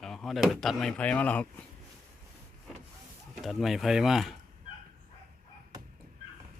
เอาเขาได้ไปตัดไม้ไผ่มาแล้วครับ ตัดไม้ไผ่มา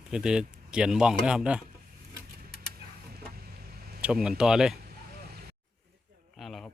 คือจะเกียนบ้องเลยครับเด้อชมกันต่อเลยอ่าแล้วครับ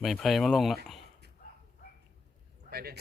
ไม้ไผ่มาลงแล้วไปเด้อ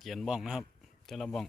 เกียนบ้องนะครับแต่ละบ้อง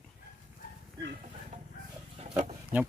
ยับ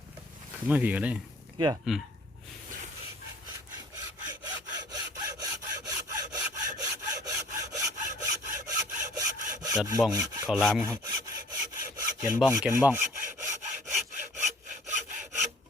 คือไม่ผีก็ได้เกี่ยอืม จัดบ้องเขาวหลามครับเกียนบ้องเกียนบ้อง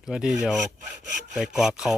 เพื่อที่จะเอาไปกรอกเขา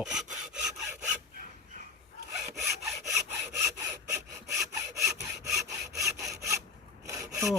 โอ้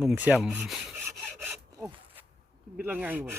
ลุงเสี่ยมบิดละงังอยู่บ่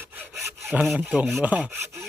ตอนนั้นตรงด้วย โอ้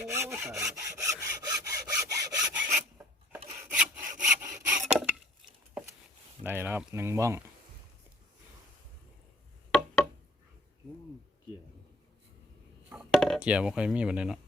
ตาย ได้แล้วครับหนึ่งบ้องเกี่ยเกียร์บ่ค่อยมีบันไดเนาะ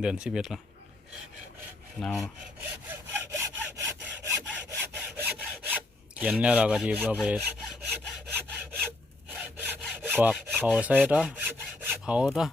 เดือนสิบเอ็ดละหนาวเนาะเขียนแล้วเราก็จีบเอาไปกรอกเขาใส่ตัวเผาตัว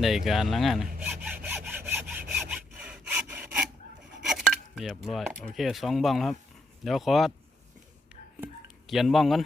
ได้การแล้วงานนี่ เรียบร้อย โอเคสองบ้องครับ เดี๋ยวขอเกียนบ้องกัน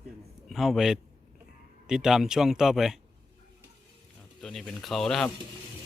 เกี่ยเข้าไปติดตามช่วงต่อไป ตัวนี้เป็นเขาแล้วครับ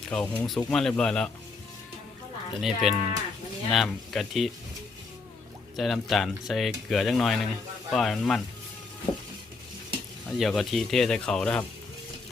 เขาหงสุกมาเรียบร้อยแล้ว ตัวนี้เป็นน้ำกะทิใส่น้ำตาลใส่เกลือจักหน่อยหนึงเพื่อให้มันมันเดี๋ยวกะทิเทใส่เขาแล้วครับ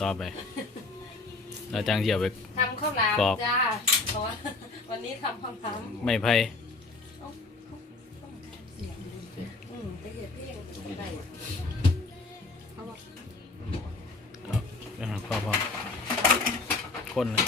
ต่อไปแล้วจังเดี๋ยวไปทำข้าวหลามกรอบจ้า ว่าวันนี้ทำข้าวหลามไม่ไผ่อืมไปเหยียบพี่ยังได้ไปหาพ่อพ่อคนเลย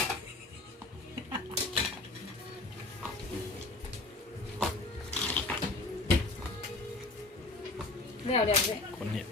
เดี๋ยวเดี๋ยวเดี๋ยว คนเห็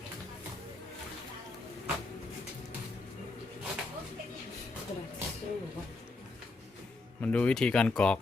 ดมันดูวิธีการกรอก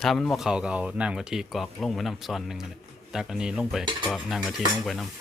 ถ้ามันบ่เขาก็เอาน้ำกะทิกรอกลงไปน้ำซ้อนหนึ่งเลยตักอันนี้ลงไปกรอกน้ำกะทิลงไปน้ำ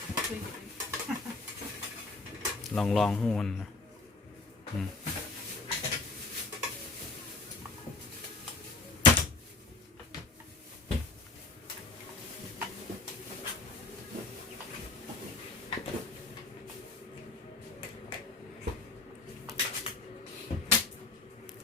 ลองลองหูมันนะอืม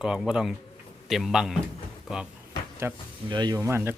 กรอกว่าต้องเต็มบังกรอกจักเหลืออยู่มันจัก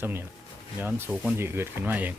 สำเนียงเดี๋ยวมันสูกมันจีอืดขึ้นมาเอง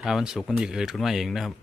ถ้ามันสุกมันจีอืดขึ้นมาเองนะครับ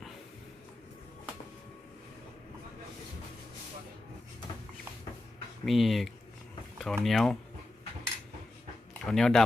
มีข้าวเหนียวข้าวเหนียวด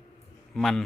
ำมัน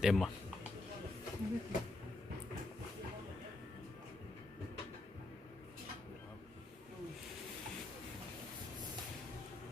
เต็มอะ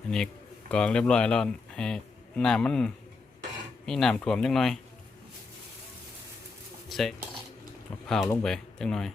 อันนี้กรองเรียบร้อยแล้วให้น้ำมันมีน้ำท่วมจังหน่อยใส่มะพร้าวลงไปจังหน่อย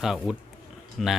ผ้าวอุดหนา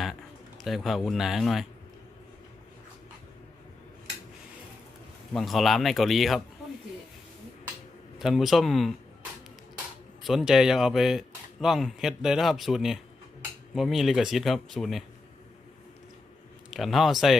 ใส่ผ้าวอุดหนาหน่อยบังขาวหล้ามในเกาหลีครับท่านผู้ชมสนใจอยากเอาไปล่องเฮ็ดได้นะครับสูตรนี้บ่มีลิขสิทธิ์ครับสูตรนี้ การเฮาใส่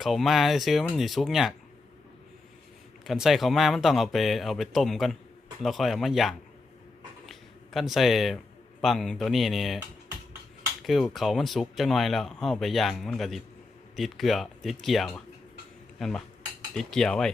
เขามาซื้อมันสิสุกยากการใส่เขามามันต้องเอาไปเอาไปต้มกันแล้วค่อยเอามาย่างการใส่ปังตัวนี้นี่คือเขามันสุกจังหน่อยแล้วเฮาเอาไปย่างมันก็สิติดเกลือติดเกลียวะนั่นปะติดเกลียวไว้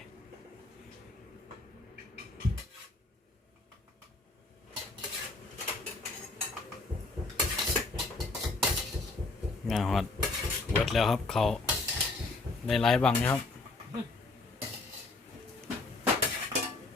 งาฮอด เวิร์ดแล้วครับเขาได้หลายบังอยู่ครับ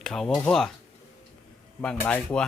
เขาว่าพ่อบังหลายกว่า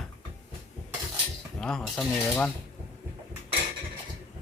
เอาเอาซ้ำนี้ไว้ก่อน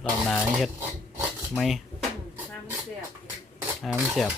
รอบหน้านี่เฮ็ดไหมมน้ำเสียบ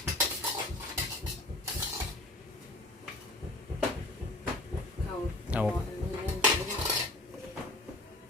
เขาเอา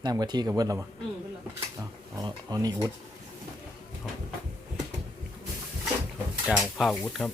น้ำกะทิกับเบิดแล้วปะอืมเป็นหรอเอาเอาเอานี่อุดเอาเอา กาวผ้าอุดครับ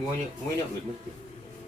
มวยเนี่ยมวยเนี่ยอึดมัน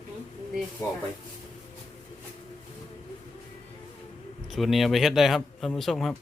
อืมดีบอกไปสูตรนี้เอาไปเฮ็ดได้ครับท่านผู้ชมครับ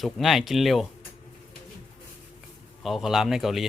สุกง่ายกินเร็ว เขาขาวหลามในเกาหลี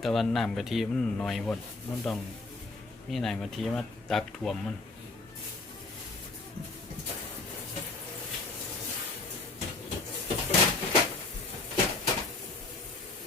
แต่ว่าน้ำกะทิมันหน้อยหมดมันต้องมีน้ำกะทิมาตักถ่วมมัน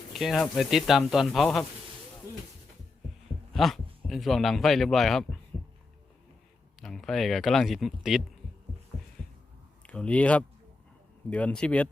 โอเคครับ ไปติดตามตอนเผาครับอะเป็นช่วงดังไฟเรียบร้อยครับ ก็กำลังสิติดเกาหลีครับ เดือนสิบเอ็ด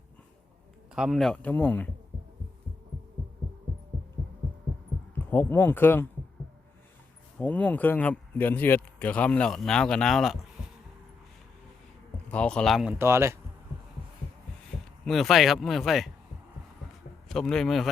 คำแล้วจังม่วงนี่หกโมงครึ่งหกโมงครึ่งครับ เดือนสิบเอ็ดเกือบค่ำแล้วหนาวกับหนาวละเผาขาวหลามกันต่อเลย มือไฟครับ มือไฟส้มด้วยมือไฟ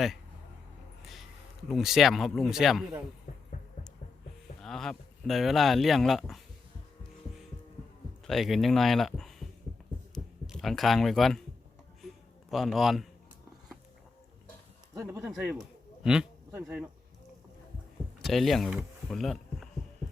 ลุงแซมครับ ลุงแซมเอาครับ ได้เวลาเลี้ยงละ ใส่ขึ้นยังไงละค้างๆไปก่อนป้อนอ่อนเส้นบ่ทันใส่บ่หืมบ่ทันใส่เนาะใช้เลี้ยงไปหมดเลย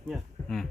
เนี่ยอืม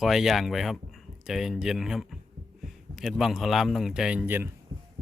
ค่อยๆย่างไปครับ ใจเย็นๆครับเฮ็ดบังเขาวหลามต้องใจเย็น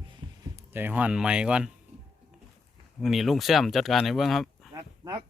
ๆใจห้อนใหม่ก่อน มื้อนี้ลุงแซมจัดการให้เบิ่งครับ นักนัก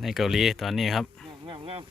ในเกาหลีตอนนี้ครับงามงามงาม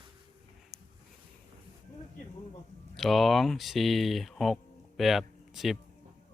กินมึงบ่สองสี่หกแปดสิบ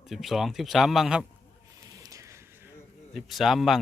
สิบสองสิบสามบังครับสิบสามบัง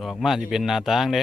ดอกมาที่เป็นหน้าต่างเด้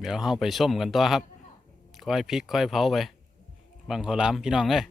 เดี๋ยวเข้าไปส้มกันต่อครับ ค่อยพริกค่อยเผาไป บังข้าวหลามพี่น้องเอ้ย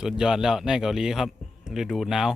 สุดยอดแล้วในเกาหลีครับฤดูหนาว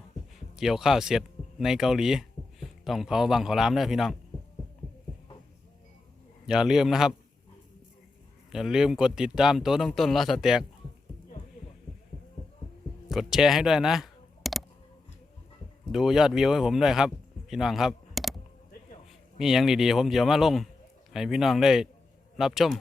เกี่ยวข้าวเสร็จในเกาหลี ต้องเผาบังข้าวหลามเด้อพี่น้อง อย่าลืมนะครับ อย่าลืมกดติดตามตัวต้นต้นลาสแต็กกดแชร์ให้ด้วยนะ ดูยอดวิวให้ผมด้วยครับ พี่น้องครับ มีอย่างดีๆ ผมเดี๋ยวมาลง ให้พี่น้องได้รับชม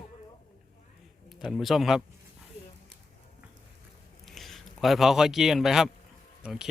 ท่านผู้ชมครับคอยเผาคอยกี้กันไปครับ โอเค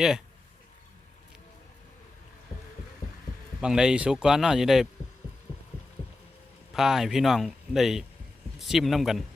บางใดสุกก่อนเนาะจะได้พาให้พี่น้องได้ซิมน้ำกันใน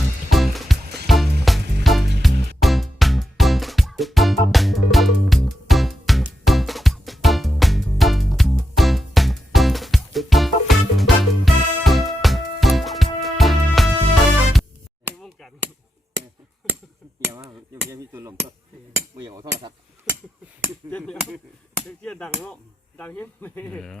เฮ็ดเออ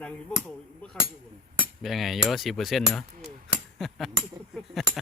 ดังที่บ่เขาบ่คักอยู่บ่เป็นไงเยอะสิบเปอร์เซ็นต์เนาะเออ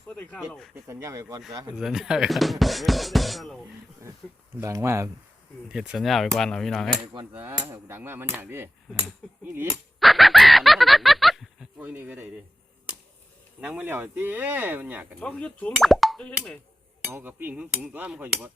บ่ได้ค่าเฮ็ดเราเฮ็ดสัญญาไว้ก่อนจ้ะสัญญาไว้ก่อนบ่ได้ค่าเราดังมากเห็ดสัญญาไว้ก่อนเอาพี่น้องเอ้ยไว้ก่อนจ้ะดังมากมันอยากดิอืมนี่ดิโอ้ยนี่ก็ได้ดินั่งมาแล้วติมันอยากกันเขาเฮ็ดสูงเนี่ยจะเฮ็ดไหนเอากระปิ้งสูงๆตัวมันค่อยอยู่บ่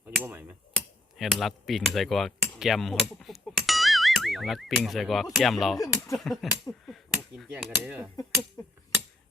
เขาอยู่บ่ใหม่ไหมเห็ดลักปิ่งใส่กว่า แก้มครับลักปิ่งใส่กว่าแก้มเราเอากินแกงกันได้เด้อ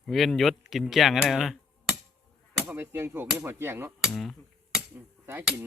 เวียนยศกินแกล้งกันได้นะแล้วเขาไปเสี่ยงโชคนี่พอแกงเนาะอืมอืมสายกิน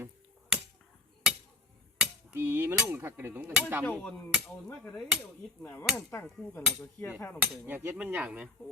ตีมันลงคักกันเลยตรงกับโอ้ยตำเจ้าเอาเอามาก็ได้เอาอิฐน่ะมาตั้งคู่กันแล้วก็เคลียร์ท่าลงไปอยากเฮ็ดมันยากไหมโอ้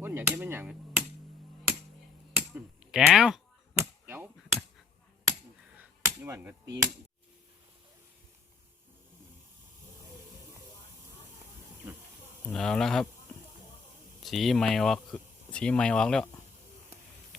คนอยากเฮ็ดมันยากไหมแก้วเจ้า นี่วันก็ตีเอาแล้วครับ สีไม่ออกสีไม่ออกแล้ว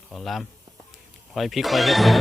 ขอล้ำคอยพริกคอยเห็ดนะ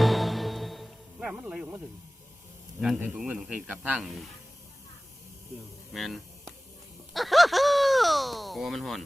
ว่ามันไหลออกมาถึงการใช้ถุงเงินของใครกับทางแมนเพรวมันห่อน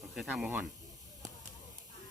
ต้องใช้ทางมาห่อน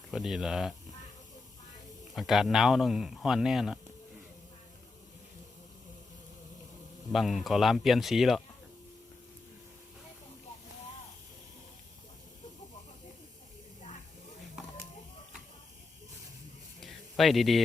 ก็ดีแล้วอากาศหนาวต้องห่อนแน่นะ บังขอลามเปลี่ยนสีแล้วไฟดี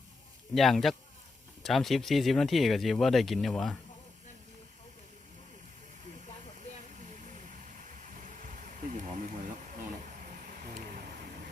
ๆ ย่างจักสามสิบสี่สิบนาทีก็สิว่าได้กินเนี่ยวะที่สิหอมไม่ห่วยแล้วเอาเนาะ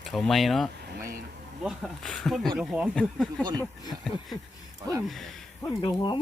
เขาไม่เนาะหอมไม่เนาะบ่คนก็หอมคือคนขอลาม คนก็หอม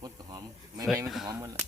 คนก็หอมไม่ไม่มันก็หอมหมดละ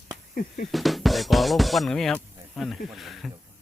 ใส่กรอกลงควันก็มีครับ นั่นน่ะคนก็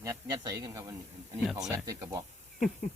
ยัดยัดใส่กันครับอันนี้อันนี้ยัดเขาใส่ ยัดใส่กระบอก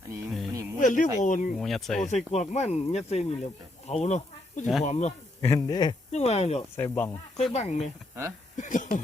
อันนี้เอออัอันนี้หมูเมื่อรีบใส่โอนหมูยัดใส่โอาใส่กวากมันยัดใส่นี่แหล้วเผาเนาะก็สิหอมเนาะเงินเด้ยังว่าเดี๋ยวใส่บังเคยบังไหม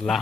ล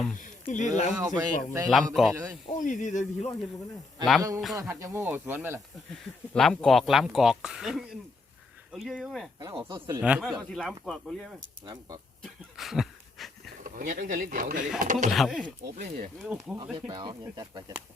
นี่ลีล้ำเอาไปใส่กวากไหมใส่ล้ำกรอกเาไปเลยโอ้ดีดีเดี๋ยวที่รอดเห็นมันก็ได้ ล้ำไอ้เรื่องโทรทัศน์จะโม่สวนไหมล่ะำล้ำกอกล้ำกอก เอ้ย เอาเลี้ยอยู่ไหมกำลังออกโซ่สลิดฮะ ไม่เอาสิล้ำกวากเอาเลี้ยไหมล้ำกรอกเอาเงี้ยตั้งแต่ลิ้นเดียวแต่ลิ้นล้โอบเลยเหรอโอ้โหเอาเงี้ยไปเอาเงี้ยจัดไปจัดไป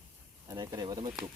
อันไหนก็ได้ว่าต้องไม่จุก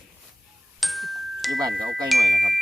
อยู่บ้านก็เอาไก่หน่อยนะครับ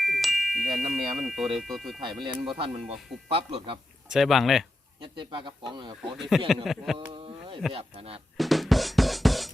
เรียนน้ำเมียมันตัวใดตัวสุดท้ายมันเรียนบ่ทันมันบอกปุบปั๊บหลุดครับใส่บังเลย ยัดใส่ปลากระป๋องเลยครับของใส่เฟี้ยงเนาะโอ้ยแซ่บขนาด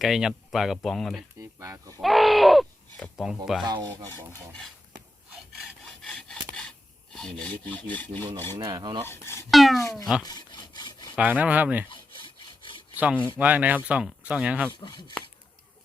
ไก่ยัดปลากระป๋องกันเลยใส่ปลากระป๋องกระป๋องของปลาเป่าครับของเป่า นี่แหละวิถีชีวิตอยู่เมืองหนองเมืองหน้าเขาเนาะฝากนะครับนี่ซ่องว่าอย่างไรครับซ่องซ่องหยังครับ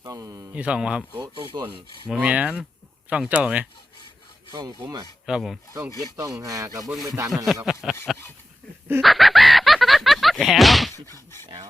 ต้องนี่ซ่องวะครับโต๊ะต้นต้นโมเมนซ่องเจ้าไหมต้องผมอะครับผม ต้องเก็บต้องหากระเบื้องไปตามนั่นแหละครับ แก้วเอา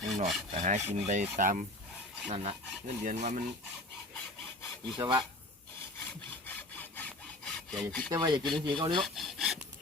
มึงหนอกแต่หากินไปตามนั่นละเงินเดือนว่ามันอิสระ แต่อย่าคิดแต่ว่าอย่ากินทีเขาเนาะ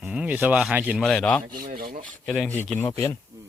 อืมวิศวะหากินมาได้ดอกหากินไม่ได้หรอกเนาะแค่เรื่องที่กินมาเป็นอืม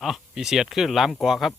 เอ้าพิเศษคือล้ำกอกครับ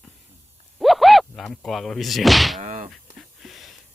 ล้ำกอกแล้วพิเศษอ้าว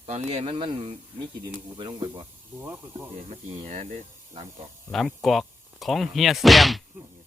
ตอนเรียนมันมันมีขีดินกูไปลงไปบ่บัวค่อยเรียนมาตีนะเด้อลามกอกล้ำกอกของเฮียแซมๆ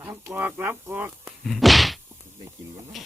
ล้ำกวากล้ำกวากได้กินบ่เนาะ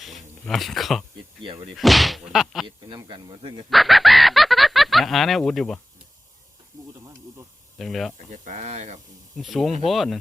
ล้ำกอกเกียดเกี่ยวบ่ได้พ่อบ่ได้เกียดไปนํกันบ่ซึ่งกันหาหาแนวอุดอยู่บ่บูแต่มันบูตัวจังเดียวก็เฮ็ดไปครับมันสูงโพดนั่น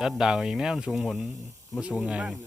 จัดดาวอีกแน่มันสูงผลบ่สูงไงายนี่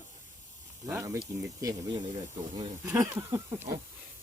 เอาไปกินเบ็ดเท่เห็นบ่ยังไงเด้อโจกเลยเอ้า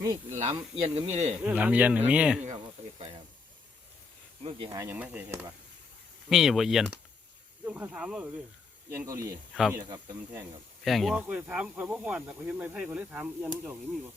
นี่ลามเอียนก็มีเด้ลำเย็นนี่มีนี่ครับว่าไปเฮ็ดไปครับเมื่อกี้หายังไม่เสร็จเห็นป่ะมีบ่เอียนเรื่องมาถามเราเลย เอียนเกาหลีครับ นี่แหละครับแต่มันแพงครับแพงอยู่บัวคอยถามคอยบ่ฮอดแต่คอยเห็นไม้ไผ่คอยเลยถามเอียนเจ้ามีบ่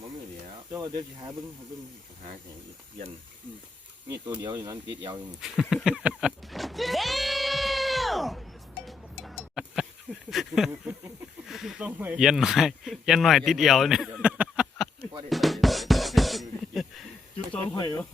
บ่มีเดียวเจ้าเดี๋ยวสิหาเบิ่งหาเบิ่ง หาแค่เอียนมีตัวเดียวอยู่นั้นติดเอวอยู่ต้องไปเอียนหน่อยเอียนหน่อยติดเอวเนี่ยพอได้ใส่ได้ใส่จุดต้องไปวะ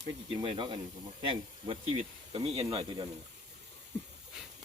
เพื่อกินไม่ได้ดอกอันนี้ผมว่าแพงเบิดชีวิตก็มีเอียนหน่อยตัวเดียวหนึง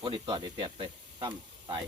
พอได้ตอดได้แตดไปซ้ำตาย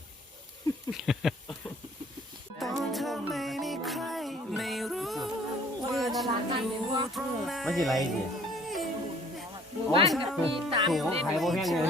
ไม่ใช่ไรสิบ้านกับมีตามอยู่ในไทยโบแห้งเลย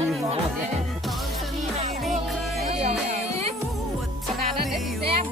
ขนาดนั้นเลยแซม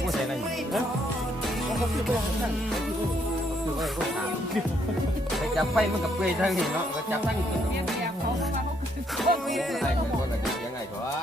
ผู้ใส่อะไรไปจับไฟมันกับเปรย์ทั้งนี้เนาะก็ จับทั้งนี้เรียกเรียกเขาว่าเขาคือคนใส่คนคนละยังไงก็ว่า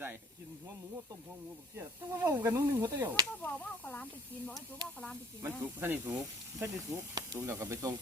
ใส่กินหัวหมูต้มหัวหมูบักเสียต้องมาเว้ากันนู่นนึงหัวเตี้ยวก็บอกว่าเอาข้าวหลามไปกินบอกให้จูว่าข้าวหลามไปกินมันนะสุกท่านนี่สุกท่านได้สุกสุกแล้วก็ไปตรง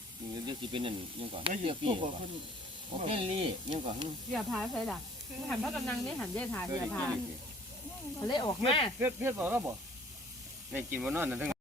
เดี๋ยวสิเป็นนั่นยังก่อนไม่เสีเสียยปีพวกคนโอเคลี่ยังก่อนอย่าพาใส่ละหันพระกำลังนี่หันเยอะทาเคอย่าพายเลยออกเฮ็มาดเฮ็ดเฮ็ดต่อแล้วบ่ได้กินบนนอนนั่นทั้งก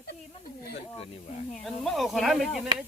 ะทิมันบูมเกินเกินนี่หว่าแห้งอันมาเอาข้าวหลามไปกินนะไอ้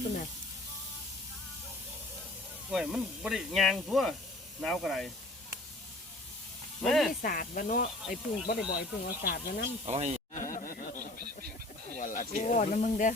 โจ้โอ้ยมันบ่ได้ยางตัวหนาวก็ได้มันแม่มีศาสตร์วะเนาะไอ้พึ่งบ่ได้บ่อยพึ่งเอาศาสตร์มานำเอาให้วันละทีโอ้นะมึงเด้อ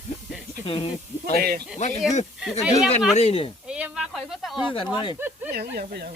เอ้มันก็คือคือกันคือกันบ่ได้นี่เอ็มมาข่อยก็จะออคืกอกันบ่ได้อิหยังอิหยังไปหยัง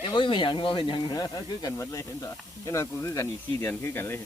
เอ้บ่มีหยังบ่เป็นหยังนะคือกันหมดเลยเห็นต่อแค่น้อยกูคือกันอีก4เดือนคือกันเลย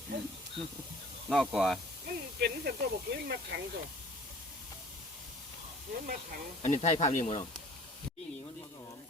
นอกกว่ามันเป็นเส้นตัวบอกว่ามาขังจ้ะมันมาขัง อันนี้ไทยภาพนี่หมดเนาะ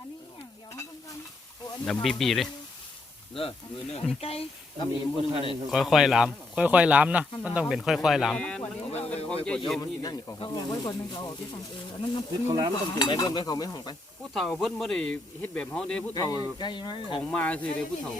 อันนี้อย่างเดียวมันต้องการดำบีบีเลยเด้อดูเด้อนี่ไก่ทำนี่บ่ทันเลยค่อยๆล้ามค่อยๆล้ามนะมันต้องเป็นค่อยๆล้ามมันของใจเย็นมันนั่นนี่ของเขาบอกไว้คนหนึงเขาออกที่ฝั่งเอออันนั้นน้ำติดของน้ำต้องติดไปเบิ่งไปเขาไม่ห้องไปผู้เฒ่าเพิ่นบ่ได้เฮ็ดแบบเฮาเด้ผู้เฒ่าของมาซื่อเด้ผู้เฒ่า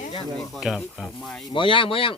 ของมาบ่ย่างบ่ย่าง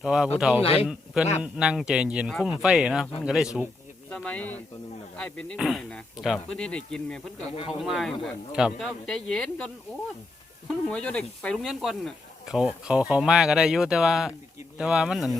เพราะว่าผู้เฒ่าเพิ่นเพิ่นนั่งใจเย็นคุ้มไฟนะมันก็ได้สุก สมัยตัวนึงแล้วไอ้เป็นเด็กน้อยนะครับเพิ่นเฮ็ดให้กินแม่เพิ่นก็เข้ามาครับเจ้าใจเย็นจนโอ้ยมันหัวจนได้ไปโรงเรียนก่อนน่ะเขาเขาเขามาก็ได้อยู่แต่ว่า แต่ว่ามันอัน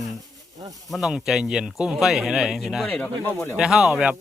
มันต้องใจเย็นคุ้มไฟให้ได้จังกิซี่นนะบ่ได้ดอกเป็นบ่หมดแล้วแต่เฮาแบบ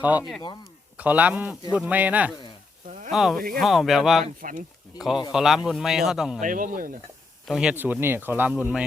เขาเขาล้ำรุ่นใหม่นะเฮาเฮาแบบว่าฝันเขาเขาล้ำรุ่นใหม่เขาต้องไปบ่มื้อน่ะต้องเฮ็ดสูตรนี่เขาล้ำรุ่นใหม่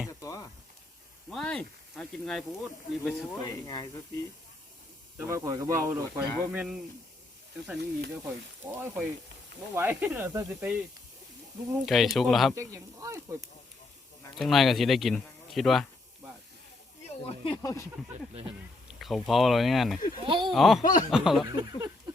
ไม่หากินไงพูดมีไปสุดง่ายสักที แต่ว่าข่อยก็บ่เอาดอกข่อยบ่แม่นจังซั่นนี่เด้อข่อยโอ้ยข่อยบ่ไหวถ้าสิไปลูกๆไก่สุกแล้วครับ จักอย่างโอ้ยข่อยจังหน่อยก็สิได้กิน คิดว่าเขาเผาเราอย่างงั้นนี่เอ๋อ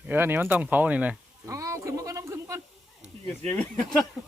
เอออันนี้มันต้องเผานี่เลย เอาขึ้นมาก่อนน้ำขึ้นมาก่อน เสียง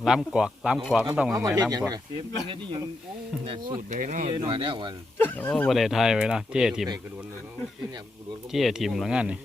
ล้ำกวากล้ำกวากก็ต้องเอาไงบ่เฮ็ดหยัล้ำงกวากน่ะเสียบเฮ็ดอีหยังโอ้น่ะสูตรเลยเนาะมาแล้ววันโอ้บ่ได้ทายไว้ละเจ๊ทิมกระโดดเลยเนาะที่เนี่ยกระโดดก็เจ๊ทิมแล้วงั้นนี่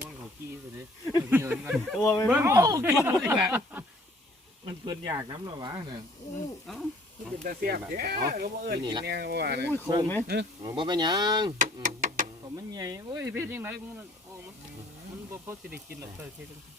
ตัวไม่มันรู้โอ้กินอีกแล้วมันเพื่อนอยากน้ำหรอวะเนี่ยเอ้าเป็นตาเสียบเด้อก็บ่เอิ้นกินเนี่ยว่าเนี่ยอุ้ยโคมไหมบ่เป็นหยังอืมผมมันใหญ่โอ้ยเพชรยังไงมันโอ้มันมันบ่พอสิได้กินหรอกเธอเฮ็ดจังซี่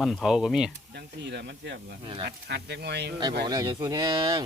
มันเผาก็มีจังสี่แหละมันเสียบล่ะหัดหัดจักหน่อยไอ้บอกแล้วอย่าสูดแห้ง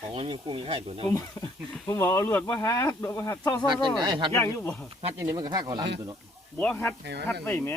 ของมันมีคู่มีไข่ตัวนั้นผมบอกเอาลวดมาฮัดลวดมาฮัดเศร้าฮัดจังๆได๋ฮัดๆย่างอยู่บ่ฮัดจังได๋มันก็ฆ่าข้าวหลามตัวเนาะบ่ฮัดฮัดไว้แหม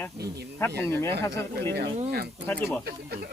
ฮัดตรงนี้ไหมฮัดสักตรงนี้ไหมฮัดอยู่บ่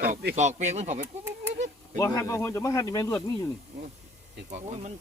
ตอกตอกเปียกมันเข้าไปปุ๊บบ่ฮัดบ่คนจะมาฮัดนี่แม่นลวดมีอยู่นี่ติดกอกโอ้ยมัน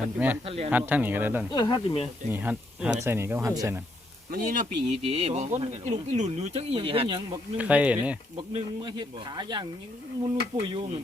หัดแม่หัดทั้งนี้ก็ได้เด้อเออฮัดนี่แม่นี่หัดหัดใส่นี่ก็หัดใส่นั่น มันนี่เนาะปีนี้ติบบ่างคนอีลูกอีหลุนอยู่จังอีหยังเป็นหยังบักหนึงไข่นี่บักหนึงมาเฮ็ดขาย่างยังมุนปุยอยู่มัน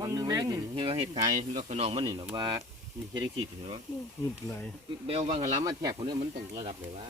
มันแม่ง เฮ็ดเฮ็ดขายลูกน้องมันนี่ล่ะว่าเฮ็ดจังซี่ถือว่าหยุดไหลเบลบางหลามมาแทกคนนี้มันต้องระดับเลยว่า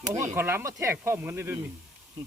โอ้โหขอล้ำมาแทกพร้อมกันได้ด้วยนี่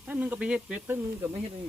ท่านนึงก็ไปเฮ็ดเป็ดท่านนึงก็ไม่เฮ็ดนี่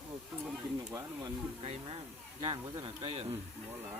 โอ้ตู้มันกินหรอกวะมันไก่มากย่างว่าสนาไก่อะบ่ละ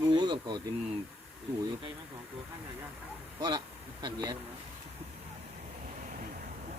รู้กับเขาเต็ม ตู้อยู่ไก่มาสองตัวข้างไหนย่างพอละขันเดียว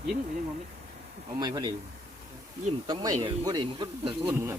ยินก็ยังบ่มีเอาไม้พอดียิ้มตำไมเนี่ยบ่ได้มันก็ตะทุนมึงน่ะ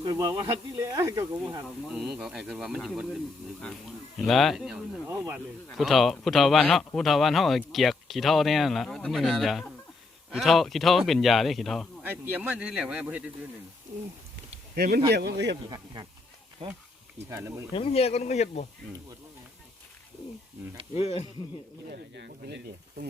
เคยบอกว่าฮัดนี่แหละเจ้าก็บ่ฮัดอืมเขาไอ้ก็ว่ามันสิบ่นี่ละเอาบาดเลยผู้เฒ่าผู้เฒ่าบ้านเฮาผู้เฒ่าบ้านเฮาก็เกียกขี้เท่าเนี่ยนั่นล่ะมันนี่เป็นยาขี้เท่าขี้เท่ามันเป็นยาเด้ขี้เท่าไอ้เตรียมมันที่แรกว่าบ่เฮ็ดซื่อๆนี่เห็นมันเหี่ยก็เฮ็ดขี้ขาด ขี้ขาดแล้วมึงเห็นมันเหี่ยก็ต้องเฮ็ดบ่อืมเออ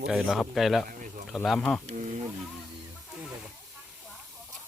ไก่แล้วครับไก่แล้วข้าวหลามเฮาอืม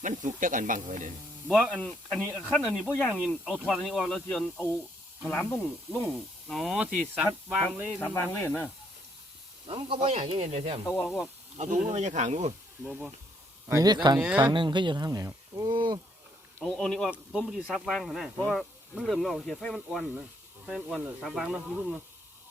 มันสุกจักอันบังไว้เด้บ่อันอันนี้ขั้นอันนี้บ่ย่างนี่เอาทอดอันนี้ออกแล้วสิเอาขลามต้องลงอ๋อที่ซัดวางเลยสับวางเลยนะมันก็บ่อยากจะเห็นเลยแท้เอาออกออกเอาถุงมันจะขังดูบ่บ่นี่เด้ครั้งครั้งหนึงคืออยู่ทางไหนครับโอ้เอาเอานี่ออกผมสิสับวางหั่นนะเพราะว่า มันเริ่มเนาะเสียไฟมันอ่อนนะไฟมันอ่อนเลยสับวางเนาะอยู่รุ่มเนาะ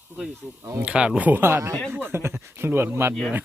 มันก็สิสุกเอามันขาดรู้ว่าแม่ลวดแม่ลวดมัดอยู่นะ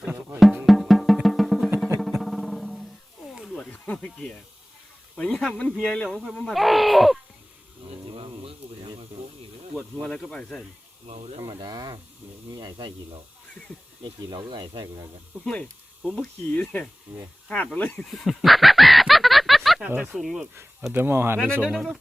โอ้ยลวดไม่เกี่ยไปย่ามมันเหี่ยแล้วมันค่อยมามัดปวดหัวแล้วก็ไปใส่ธรรมดามีไอ้ไส้กินเราไม่กินเราก็ไอ้ไส้กันแล้วกันไม่ผมบ่ขี่เลยเนี่ยหาดไปเลยหาดใส่สูงเลยเอาแต่หมอหันไปนั่นส่งนั่นมานั่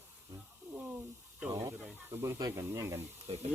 นโจ้จะได้ก็เบิ่งใส่กันแย่งกันใส่กัน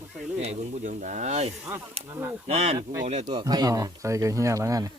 มาใส่เลยแง่เบิ่งผู้เดียวได้นั่นล่ะนั่นกูบอกแล้วตัวใครอ๋อนะใส่กระเฮียแล้วงั้นนี่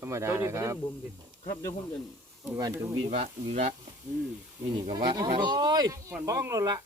ธรรมดาเจ้านี่นะก็คได้รับบ่มดิครับเดี๋ยวผมจะมีวันจุวิวะวิวะอืมวินี่ก็วะโอ้ยฟ้องแล้วล่ะ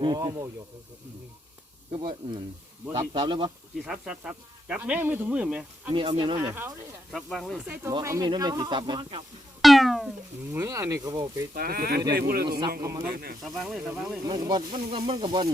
บ่บ่หยอกก็บ่อืมบ่ซับสิซับแล้วบ่สิซับซับซับจับแม่มีถุงมือแม่มีเอามีน้อยไหมซับวางเลยบ่เอามีน้อยไหมสิซับไหม มืออันนี้ก็บ่ไปตาได้พูดเลยซับเข้ามาเลยซับวางเลยซับวางเลยมันกบมันก็มันกบ่อัน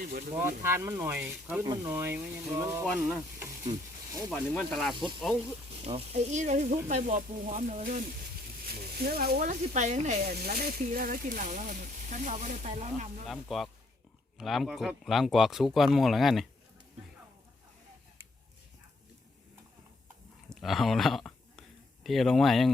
นี้เบิดบ่ทานมันหน่อยขึ้นมันหน่อยมันยังมันอ่อนนะโอ้บ้านนี้มันตลาดสดโอ้ไอ้อีเราที่ทุบไปบ่อปูหอมเลยรุ่นเรื่อว่าโอ้แล้วสิไปยังไงแล้วได้ทีแล้วแล้วกินเหล้าแล้วฉันเราก็ได้ไปแล้วนำแล้วล้ามกอกล้ามกอกล้ามกอกสุกก้อนมูหรืองั้นนี่เอาแล้วที่ลงมายัง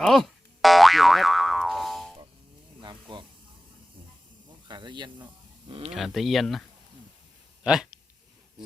เอาน้ำกอกขาดตะเย็นเนาะขาดแตะเอียนนะเอ้ย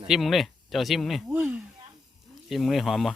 ซิมมึงดิเจ้าซิมมึงดิซิมมึงดิหอมบ่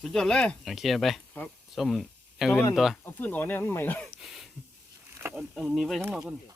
สุดยอดเลยโอเคไปครับส้มอย่างอื่นตัวเอาฟืนออกเนี่ยมันใหม่เอาเอาหนีไปทั้งนอกก่อนเดี๋ย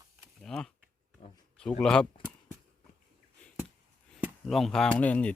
วสุกแล้วครับล่องพางนี่มันสิ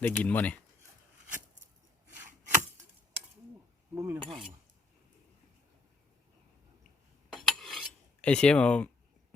ได้กินบ่นี่ บ่มีในห้องไอเชฟเอา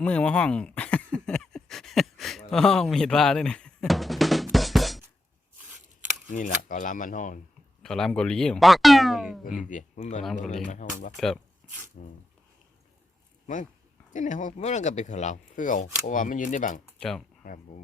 มือมาห้อง มาห้องมีดว่าด้วยนี่นี่แหละก็ลามันห้องเขาลามเกาหลีอยู่ปังก็เลยสิมันมันลามเกาหลี มันห้องบ่ครับ อืมมันที่ไหนห้องมันก็เป็นข้าวเหลาคือเก่าเพราะว่ามันอยู่ในบังครับครับผม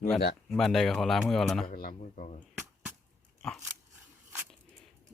นี่บ้านแหละบ้านใดก็เขาลามเพื่อแล้วเนาะข้าวเหลาคือเก่าโ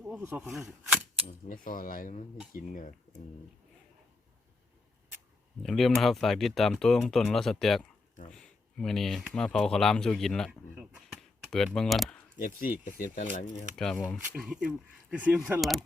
อ้คือซอกของนี่สิอืมไม่ซออะไรแล้วมันไม่กินเนื้ออืมอย่าลืมนะครับ ฝากติดตามตัวของต้นแล้วสเตียกครับมื่อนี้มาเผาเขาวหลามสู่กินละเปิดเบิ่งก่อนเอฟซีเกษตรจันหลังนี่ครับครับผมคือเสียมสันหลัง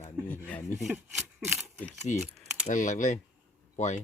งานนี้งานนี้เอฟซีหลักๆเลยปล่อย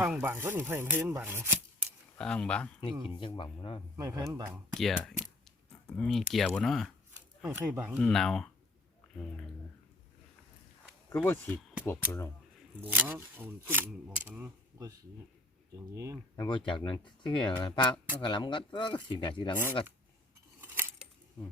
บางบางก็นี่ไผ่ไผ่ยันบางนะ บางบางนี่กินจังบังมั้งไม่ไผ่ยันบางเกียร์มีเกียร์บ่เนาะไม่ไผ่บางมันหนาวคือว่าสีพวกเราเนาะบอกว่าเอาขึ้นบอกกันก็สีอย่างนี้แล้วพอจากนั้นที่เนี่ยป้าก็กระลำก็ก็สีแดงสีหลังก็อืม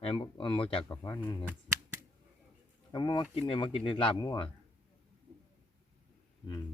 ไอ้พวกมันจากกับว่านี่สิแล้วมันมากินเนี่ยมากินในลาบมั่วอืม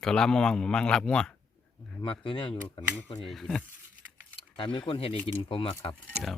เขาวหลามมามั่งมามั่งรับงัว มักตัวเนี้ยอยู่กันไม่คนเห็นกิน แต่มีคนเห็นได้กินผมมักครับครับ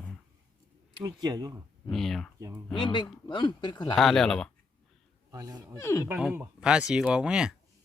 มีเกียร์อยู่นี่เอาเกียร์อ๋อนี่เป็นมันเป็นขาวหลามพาแล้วเหรอบ่ไปแล้วเอาบ้านเอานึงบ่พาสีกออกไหม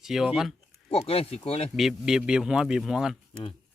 สีออกกันกวกเลยสิกวกเลยบีบบีบบีบหัวบีบหัวกัน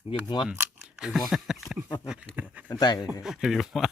เบี่ยงหัวอืมเบี่ยงหัวมันตายเลยบีบหัว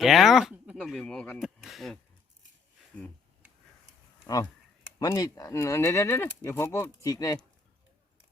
แก้วมันต้องเบี่ยงหัวกันเอออืมเอ๋อ มันนี่เดี๋ยวเดี๋ยวเดี๋ยวเดี๋ยวผมปุ๊บสิกเลย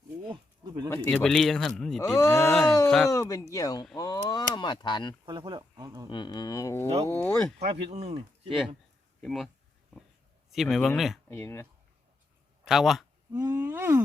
โอ้ดูเป็นเรื่มัอนงติดอย่าไปรียังท่านมันสิเอติดเอ้ยครับอเป็นเกี่ยวอ๋อมาทันพอแล้วพอแล้วเอาเอาอืมอืมเดี๋ยวโอ้ยควายผิดอันนึงนี่เจ๊เจ็บมือซิมให้เบิ่งนี่ไอ้เห็นนะข้าววะอืม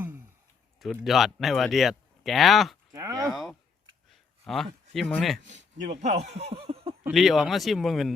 สุดยอดในว่าเดียดแก้วเจ้าเดี๋ยวอ๋อซิมเบิ่งนี่ยืนบักเผารีออกมาซิมเบิ่งเป็น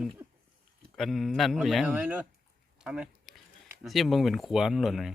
อันนั้นเอาเป็นไหมหยังเอาไหมเลยทำไหม ซิมเบิ่งเป็นขวานหล่นเลย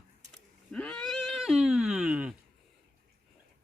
อืม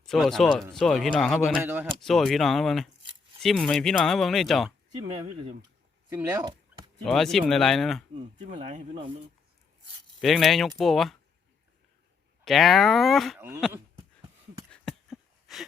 โซ่โซ่โซ่ให้พี่น้องเขาเบิ่งนะนะโซ่ให้พี่น้องเขาเบิ่งนะซิมให้พี่น้องเขาเบิ่งนี่เจ้าจิ้มแม่พี่จะจิ้มซิมแล้วบอกว่าซิมหลายๆนั่นนะอืมจิ้มมาหลายให้พี่น้องมึงเป็นยังไงยกโป้วะแก้ว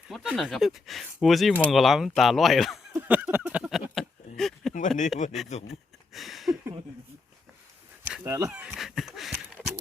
หมดแล้วนะครับกูซิมมองก็ล้ำตาลอยแล้ววันนี้วันนี้สูง แต่ละ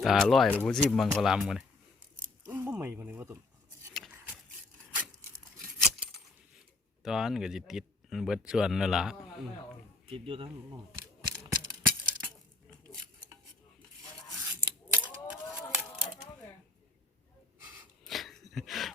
ตาลอยแล้วกูซิมมองก็ล้ำมันมันบ่ใหม่กว่านี้ว่าต้นตอนก็สิติดเบิดส่วนนั่นล่ะติดอยู่ทั้งนู้น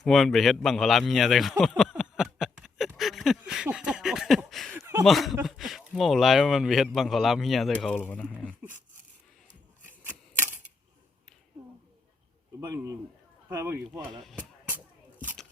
มวนไปเฮ็ดบังเขาล้ำเมียแต่เขามาเมาไรว่ามันไปเฮ็ดบังเขาล้ำเมียใส่เขาหรอวะนะ บางนี่พาบางอีกพ่อแล้ว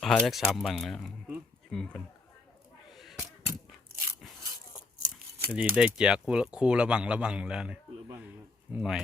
พาจักสามบังนะหือยิ้มเพิ่นพอดีได้แจกคู่ละคู่ละบังละบังแล้วเนี่ยเหลือบางแล้วหน่อย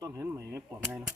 ต้องเห็นไหมไม่ปลอมไงเนาะ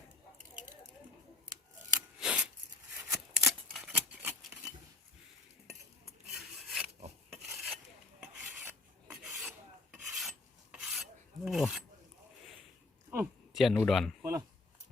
เทียนอุดรคนละ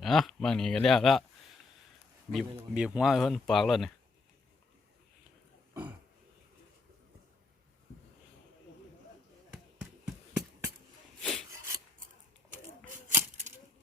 อะบางนี้ก็เรียกแล้วบีบบีบหัวให้เพิ่นปากแล้วเนี่ย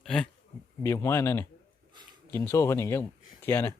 เอ๊ะบีบหัวนั่นนี่กินโซ่เพิ่นอย่างเงี้ยเทียนะ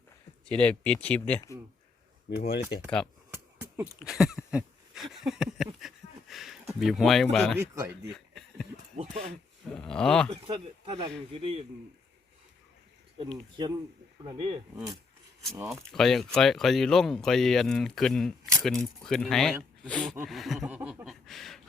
สิได้ปิดคลิปเด้มีหัวเลยเตะครับ บีบหัวยังบ้านะมีข่ อยดีอ๋อถ้าถ้าดังคือได้เป็นเขียนขนาดนี้คอยคอยคอยสิลงคอยอันขึ้นขึ้นขึ้นให้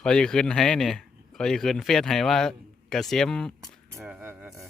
คอยสิขึ้นให้เนี่ยคอยสิขึ้นเฟซให้ว่าเกษมเออเออเออเออ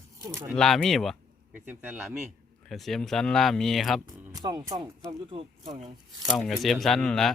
ลามีบ่ไปเซมสันหลามีเกษมสันลามีครับอืมซ่องซ่องซ่องยูทูบซ่องหยังต้องเกษมสันละ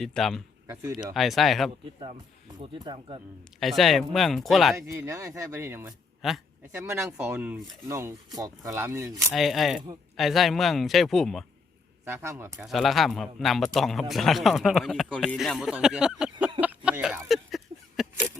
ติดตามกระซื้อเดียวไอ้ไส้ครับกดติดตาม กดติดตามกันอืมไอ้ไส้เมืองโคราช ไอ้ไส้ที่ยังไอ้ไส้ประเทศยังไงฮะ ไอ้ไส้มานั่งฝนน้องปอกกระหลำนี่ไอ้ไอ้ไอ้ไส้เมืองใช่ภูมิบ่สาข้ามครับสารคามครับนำบะตองครับสารคามมันอยู่เกาหลีเนี่ยบ่ต้องเตี้ยไม่อยากกลับ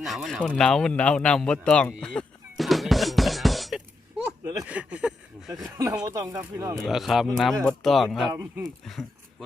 หนาวมันหนาวมันหนาวมันหนาวนำบะตองน้ำมต้องครับพี่น้อง สารคามน้ำบะตองครับก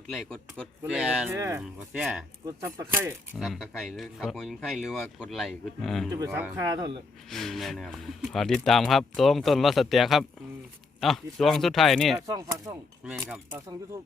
ดไลค์กดกดกดไลแชค์ร์กดแชร์กดแชร์กดซับตะไคร้ซับตะไคร้หรือขับคนยังไข้หรือว่ากดไลค์กดอืมจะไปซับคาเท่านั้นแหละอืมแม่นะครับขอติดตามครับตรงต้นรถสเตียครับอืมเอ้าดวงสุดท้ายนี่ฝากซ่องฝากซ่องแม่นครับฝากซ่องยูทูบ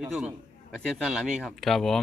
ยูทูบกระเซียมสันหลามีครับครับผม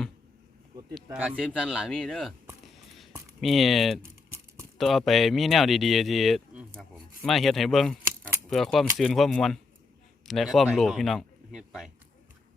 กดติดตามกระเซียมสันหลามีเด้อมีต่อไปมีแนวดีๆที่อืมครับผมมาเฮ็ดให้เบิ่งครับผมเพื่อความซื่นความมวลและความรู้พี่น้องเฮ็ดไป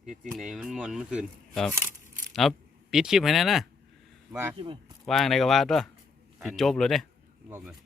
เฮ็ดจริงไหนมันม่วนมันซื่นเอาปิดคลิปให้แน่นะว่าใช่ไหมวางได้ก็ว่าตัวสิจบเลยเด้บอกเลย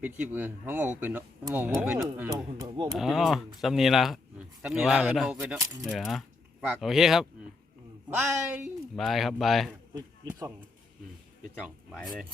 ปิดคลิปเออเขาบอกว่าเป็นเนาะเขาบอกว่าเป็นเนาะอืมเจ้าคุณบอกว่าบ่อ๋เป็นอสำนีละอืมทำนี่ว่าว่าไปเป็นเนาะเนาะเป็นเนาะเดี๋ยวฮะฝากโอเคครับอืมบายบายครับบายปิดปิดซ่องอืมไปจ่องบายเลย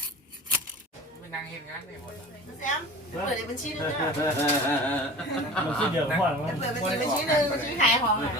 ไม่นั่งเห็นงานเลยหมดแซมเปิดบัญชีนึงอะมันคิดเดียวพ่อแล้วเปิดบัญชีบัญชีนึงบัญชีขายของอะ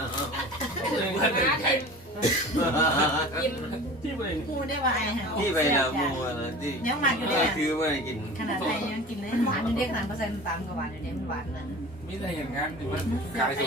ที่ไปพูดได้ว่าไอ้ฮะที่ไปนะมูนะที่ยังมันอยู่เนี่ยคือว่ากินขนาดไทยยังกินได้หวานอยู่เด็กขนาดเปอร์เซ็นต์ตามกับหวานอยู่เนี่ยมันหวานเลยไม่ได้เห็นงานที่มันขายส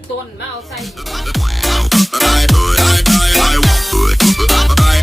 ดต้นมาเอาใส่ Bye.